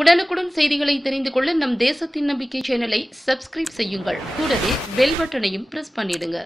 உடனுக்குடன் செய்திகளை தெரிந்து கொள்ள நம் தேசத்தின் நம்பிக்கை சேனலை சப்ஸ்கிரைப் செய்யுங்கள். கூடவே பெல் பட்டனையும் பிரஸ் பண்ணிடுங்க.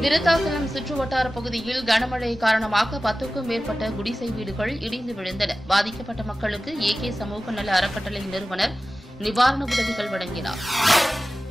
விருத்தாசலம் சுற்றுவட்டார பகுதியில் கனமழை காரணமாக பத்துக்கும் மேற்பட்ட குடிசை வீடுகள் இடிந்து விழுந்தன. பாதிக்கப்பட்ட மக்களுக்கு ஏகே சமூக நல அறக்கட்டளை நிறுவனர் நிவாரண உதவிகள் வழங்கினார்.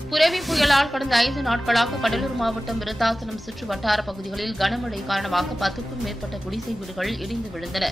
புரவி புயலால் கடந்த ஐந்து நாட்களாக கடலூர் மாவட்டம் விருத்தாசனம் சுற்று வட்டார பகுதிகளில் கனமழை காரணமாக பத்துக்கும் மேற்பட்ட குடிசை வீடுகள் இடிந்து விழுந்தன.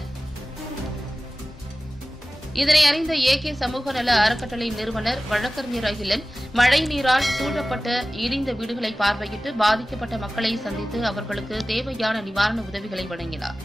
இதனை அறிந்த ஏகே சமூக நல அறக்கட்டளை நிறுவனர் வழக்கறிஞர் அகிலன் மழை நீரால் சூழப்பட்ட இடிந்த வீடுகளை பார்வையிட்டு பாதிக்கப்பட்ட மக்களை சந்தித்து அவர்களுக்கு தேவையான நிவாரண உதவிகளை வழங்கினார்.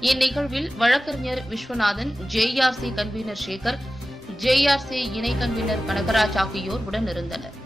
இந்நிகழ்வில் வழக்கறிஞர் Viswanathan JRC convener Sekar JRC இணை கன்வீனர் கனகராஜ் ஆகியோர் உடனிருந்தனர்